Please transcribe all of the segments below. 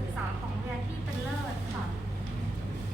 ศึกษาของเรียนที่เป็นเลิศค่ะ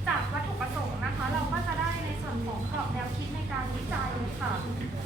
จากวัตถุประสงค์นะคะ เราก็จะได้ในส่วนของกรอบแนวคิดในการวิจัยค่ะ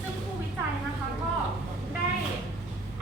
ซึ่งผู้วิจัยนะคะก็ได้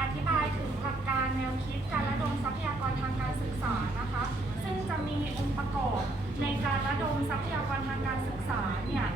อธิบายถึงหลักการแนวคิดการระดมทรัพยากรทางการศึกษานะคะ ซึ่งจะมีองค์ประกอบในการระดมทรัพยากรทางการศึกษาเนี่ย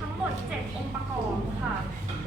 ทั้งหมด 7 องค์ประกอบค่ะ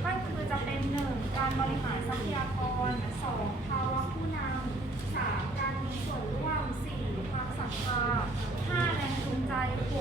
ก็คือจะเป็น 1. การบริหารทรัพยากร 2. ภาวะผู้นำ 3. การ ส่วนร่วม 4. ความศรัทธา 5. แรงจูงใจ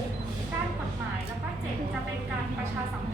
6. ด้านกฎหมาย แล้วก็ 7. จะเป็นการประชาสัมพันธ์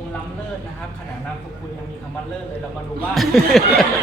งษ์ล้ำเลิศนะครับ ขนาดนามสกุลยังมีคำว่าเลิศเลยเรามาดูว่า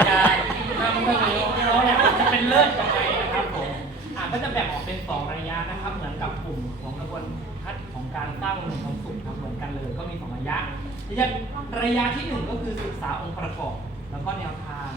การนำเสนอของเราเนี่ยจะเป็นเลิศยังไงนะครับผมอะก็จะแบ่งออกเป็นสองระยะนะครับ เหมือนกับกลุ่มของกระบวนทัศน์ของการสร้างองความสุขครับเหมือนกันเลยก็มีสองระยะระยะระยะที่หนึ่งก็คือศึกษาองค์ประกอบแล้วก็แนวทาง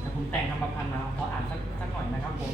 แต่ผมแต่งคำประพันธ์มาขออ่านสักสักหน่อยนะครับผม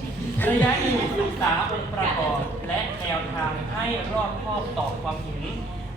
ระยะหนึ่งศึกษาองค์ประกอบและแนวทางให้รอบครอบต่อความเห็น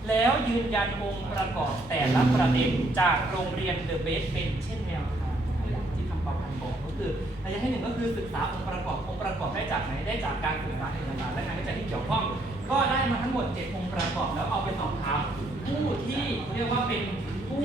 แล้วยืนยันองค์ประกอบแต่ละประเด็นจากโรงเรียนเดอะเบสเป็นเช่นแนวทางอย่างที่คำประพันธ์บอกก็คือระยะที่หนึ่งก็คือศึกษาองค์ประกอบองค์ประกอบได้จากไหนได้จากการศึกษาเอกสารและงานวิจัยที่เกี่ยวข้อง ก็ได้มาทั้งหมด 7 องค์ประกอบแล้วเอาไปสอบถามผู้ที่เรียกว่าเป็นผู้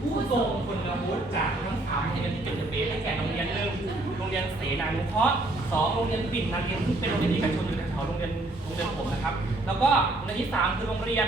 ผู้ทรงคุณวุฒิจากทั้งสามโรงเรียนที่เป็นเดอะเบสได้แก่โรงเรียนหนึ่งโรงเรียนเสนานุเคราะห์สองโรงเรียนปิ่นนาเรียนซึ่งเป็นโรงเรียนเอกชนอยู่แถวโรงเรียนโรงเรียนผมนะครับ แล้วก็โรงเรียนที่สามคือโรงเรียน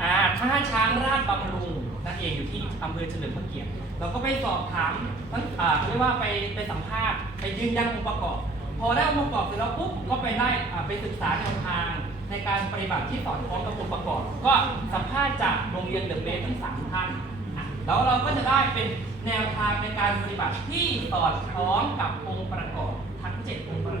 อ่าท่าช้างราชบำรุงนั่นเองอยู่ที่อำเภอเฉลิมพระเกียรติเราก็ไปสอบถามทั้งอ่าเรียกว่าไปไปสัมภาษณ์ไปยืนยันองค์ประกอบ พอได้องค์ประกอบเสร็จแล้วปุ๊บก็ไปได้อ่าไปศึกษาแนวทางในการปฏิบัติที่สอดคล้องกับองค์ประกอบ ก็สัมภาษณ์จากโรงเรียนเดอะเบสทั้งสามท่านอะแล้วเราก็จะได้เป็นแนวทางในการปฏิบัติที่สอดคล้องกับองค์ประกอบทั้งเจ็ดองค์ประ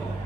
กอบ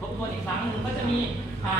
ทบทวนอีกครั้งหนึ่งก็จะมีอ่า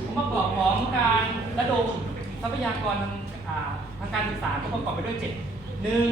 องค์ประกอบของการระดม ทรัพยากรทางทางการศึกษาก็ประกอบไปด้วยเจ็ดหนึ่ง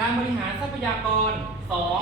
การบริหารทรัพยากรสอง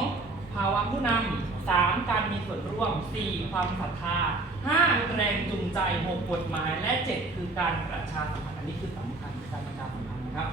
ภาวะผู้นำสามการมีส่วนร่วมสี่ความศรัทธาห้าแรงจูงใจหกกฎหมาย และเจ็ดคือการประชาสัมพันธ์อันนี้คือสำคัญการประชาสัมพันธ์นะครับ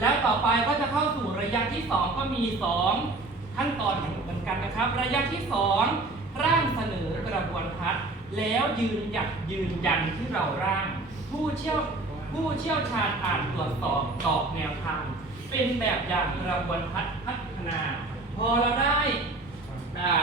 แล้วต่อไปก็จะเข้าสู่ระยะที่สองก็มีสองขั้นตอนเหมือนกันนะครับ ระยะที่สองร่างเสนอกระบวนทัศน์แล้วยืนหยัดยืนยันที่เราร่าง ผู้เชี่ยว ผู้เชี่ยวชาญอ่านตรวจสอบตอบแนวทาง เป็นแบบอย่างกระบวนทัศน์พัฒนา พอเราได้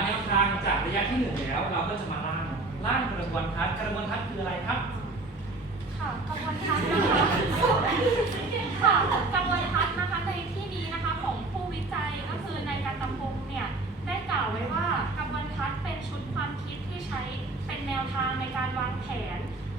แนวทางจากระยะที่หนึ่งแล้ว เราก็จะมาล่างล่างกระบวนทัศน์กระบวนทัศน์คืออะไรครับ ค่ะกระบวนทัศน์นะคะค่ะ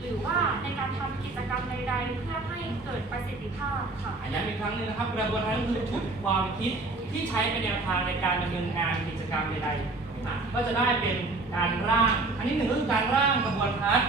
หรือว่าในการทำกิจกรรมใดๆ เพื่อให้เกิดประสิทธิภาพค่ะอะย้ำอีกครั้งหนึงนะครับกระบวนการก็คือชุดความคิดที่ใช้เป็นแนวทางในการดำเนินงานกิจกรรมใดๆอะก็จะได้เป็นการร่าง อันที่หนึ่งก็คือการร่างกระบวนทัศน์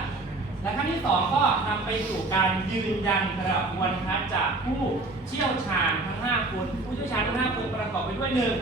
และขั้นที่สองก็นำไปสู่การยืนยันกระบวนทัศน์จากผู้เชี่ยวชาญทั้ง5คนผู้เชี่ยวชาญทั้ง5คนประกอบไปด้วยหนึ่ง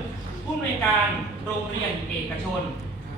ผู้อำนวยการโรงเรียนเอกชน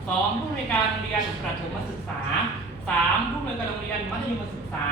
สองผู้อำนวยการโรงเรียนประถมศึกษา สามผู้อำนวยการโรงเรียนมัธยมศึกษา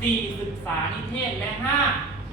สี่ศึกษานิเทศ และห้า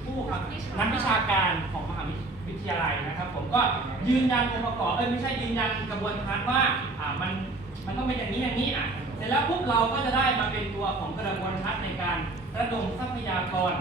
ผู้นักวิชาการของมหาวิทยาลัยนะครับ ผมก็ยืนยันองค์ประกอบเอ้ยไม่ใช่ยืนยันกระบวนการว่าอ่ามันมันต้องเป็นอย่างนี้อย่างนี้อะเสร็จแล้วปุ๊บเราก็จะได้มาเป็นตัวของกระบวนทัศน์ในการระดมทรัพยากร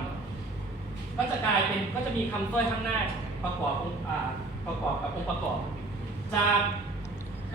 ก็จะกลายเป็นก็จะมีคำต้อยข้างหน้าประกอบองค์อ่าประกอบกับองค์ประกอบ จาก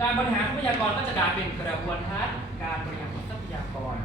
การบริหารทรัพยากรก็จะกลายเป็นกระบวนทัศน์การบริหาร ยากร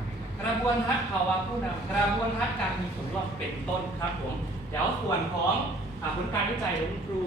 กระบวนทัศน์ภาวะผู้นำกระบวนทัศน์การมีส่วนร่วมเป็นต้นครับผมเดี๋ยวส่วนของอผลการวิจัยของครู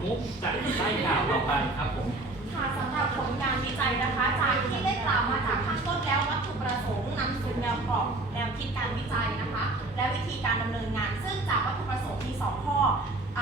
มุกจะได้กล่าวต่อไปครับผมค่ะสำหรับผลการวิจัยนะคะ จากที่ได้กล่าวมาจากข้างต้นแล้ววัตถุประสงค์นำสู่แนวกรอบแนวคิดการวิจัยนะคะ และวิธีการดำเนินงาน ซึ่งจากวัตถุประสงค์มี 2 ข้ออ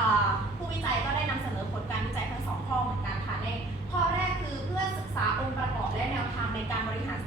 ผู้วิจัยก็ได้นำเสนอผลการวิจัยทั้ง 2 ข้อเหมือนกันค่ะในข้อแรกคือเพื่อศึกษาองค์ประกอบและแนวทางในการบริหาร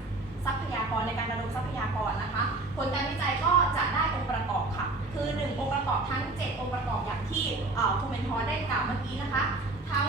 ากรในการระดมทรัพยากรนะคะ ผลการวิจัยก็จะได้องค์ประกอบค่ะ คือ 1 องค์ประกอบทั้ง 7 องค์ประกอบอย่างที่คุณเมนทอร์ได้กล่าวเมื่อกี้นะคะ ทั้ง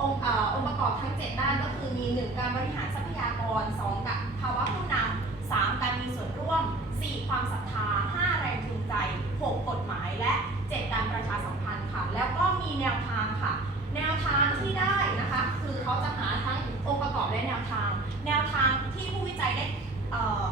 องค์องค์ประกอบทั้ง 7 ด้านก็คือมี 1 การบริหารทรัพยากร 2 กับภาวะผู้นำ3การมีส่วนร่วม 4 ความศรัทธา 5 แรงจูงใจ 6 กฎหมาย และ 7 การประชาสัมพันธ์ค่ะ แล้วก็มีแนวทางค่ะ แนวทางที่ได้นะคะ คือเขาจะหาทั้งองค์ประกอบและแนวทาง แนวทางที่ผู้วิจัยได้เอ่อ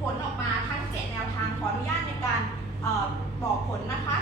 ผลออกมาทั้ง 7 แนวทางขออนุญาตในการเออกผลนะคะ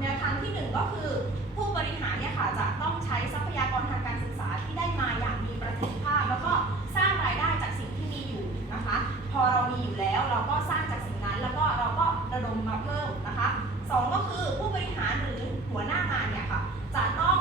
แนวทางที่ 1 ก็คือผู้บริหารเนี่ยค่ะจะต้องใช้ทรัพยากรทางการศึกษาที่ได้มาอย่างมีประสิทธิภาพ แล้วก็สร้างรายได้จากสิ่งที่มีอยู่นะคะ พอเรามีอยู่แล้วเราก็สร้างจากสิ่งนั้นแล้วก็เราก็ระดมมาเพิ่มนะคะสองก็คือผู้บริหารหรือหัวหน้างานเนี่ยค่ะจะต้อง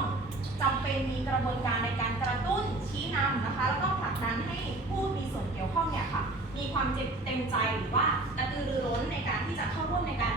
จำเป็นมีกระบวนการในการกระตุ้นชี้นำนะคะ แล้วก็ผลักดันให้ผู้มีส่วนเกี่ยวข้องเนี่ยค่ะมีความเต็มใจหรือว่ากระตือรือร้นในการที่จะเข้าร่วมในการ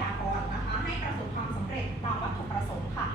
ยากรนะคะ ให้ประสบความสำเร็จตามวัตถุประสงค์ค่ะ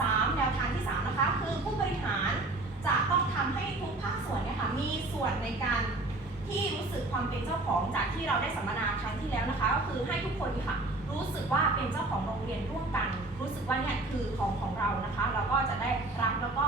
สามแนวทางที่สามนะคะ คือผู้บริหารจะต้องทำให้ทุกภาคส่วนเนี่ยค่ะมีส่วนในการที่รู้สึกความเป็นเจ้าของจากที่เราได้สัมมนาครั้งที่แล้วนะคะ ก็คือให้ทุกคนค่ะ รู้สึกว่าเป็นเจ้าของโรงเรียนร่วมกัน รู้สึกว่าเนี่ยคือของของเรานะคะ เราก็จะได้รักแล้วก็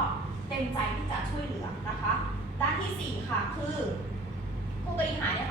เต็มใจที่จะช่วยเหลือนะคะ ด้านที่สี่ค่ะคือ ผู้บริหารเนี่ย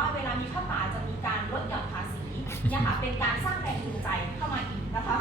ว่าเวลามีผ้าป่าจะมีการลดหย่อนภาษีเนี่ยค่ะเป็นการสร้างแรงจูงใจเข้ามาอีกนะคะ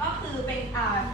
ก็คือเป็น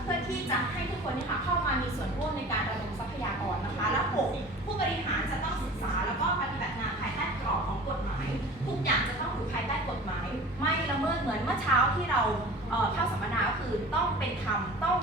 เพื่อที่จะให้ทุกคนเนี่ยค่ะเข้ามามีส่วนร่วมในการระดมทรัพยากรนะคะ และ 6. ผู้บริหารจะต้องศึกษาแล้วก็ปฏิบัติงานภายใต้กรอบของกฎหมาย ทุกอย่างจะต้องอยู่ภายใต้กฎหมาย ไม่ละเมิดเหมือนเมื่อเช้าที่เราเอ่อเข้าสัมมนาก็คือต้องเป็นธรรมต้อง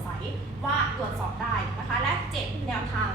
งใสว่าตรวจสอบได้นะคะ และ 7 แนวทาง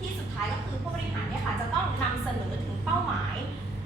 ที่สุดท้ายก็คือผู้บริหารเนี่ยค่ะจะต้องนำเสนอถึงเป้าหมาย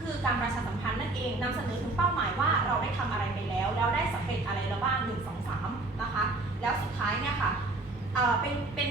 คือการประชาสัมพันธ์นั่นเองนำเสนอถึงเป้าหมายว่าเราได้ทำอะไรไปแล้ว แล้วได้สำเร็จอะไรแล้วบ้าง 1 2 3 นะคะ แล้วสุดท้ายเนี่ยค่ะเป็นเป็น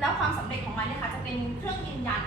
แล้วความสำเร็จของมันเนี่ยค่ะจะเป็นเครื่องยืนยัน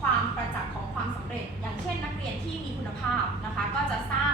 ความประจักษ์ของความสำเร็จ อย่างเช่น นักเรียนที่มีคุณภาพนะคะ ก็จะสร้าง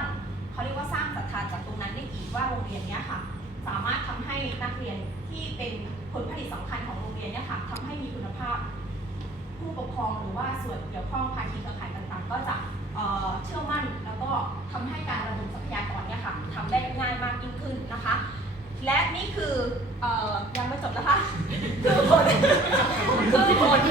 เขาเรียกว่าสร้างศรัทธาจากตรงนั้นได้อีกว่าโรงเรียนเนี้ยค่ะ สามารถทำให้นักเรียนที่เป็นผลผลิตสำคัญของโรงเรียนเนี่ย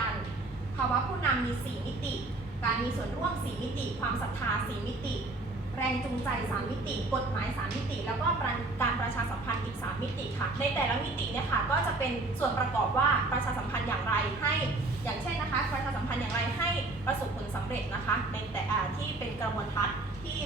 กันภาวะผู้นำมี 4 มิติ การมีส่วนร่วม 4 มิติ ความศรัทธา 4 มิติ แรงจูงใจ 3 มิติ กฎหมาย 3 มิติ แล้วก็การประชาสัมพันธ์อีก 3 มิติค่ะ ในแต่ละมิติเนี่ยค่ะก็จะเป็นส่วนประกอบว่าประชาสัมพันธ์อย่างไรให้ อย่างเช่นนะคะประชาสัมพันธ์อย่างไรให้ประสบผลสำเร็จนะคะ ในแต่ที่เป็นกระบวนทัศน์ที่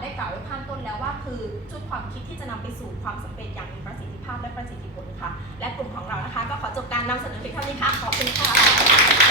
ได้กล่าวไว้ข้างต้นแล้วว่าคือชุดความคิดที่จะนำไปสู่ความสำเร็จอย่างมีประสิทธิภาพและประสิทธิผลค่ะ และกลุ่มของเรานะคะ ก็ขอจบการนำเสนอเพียงเท่านี้ค่ะขอบคุณค่ะ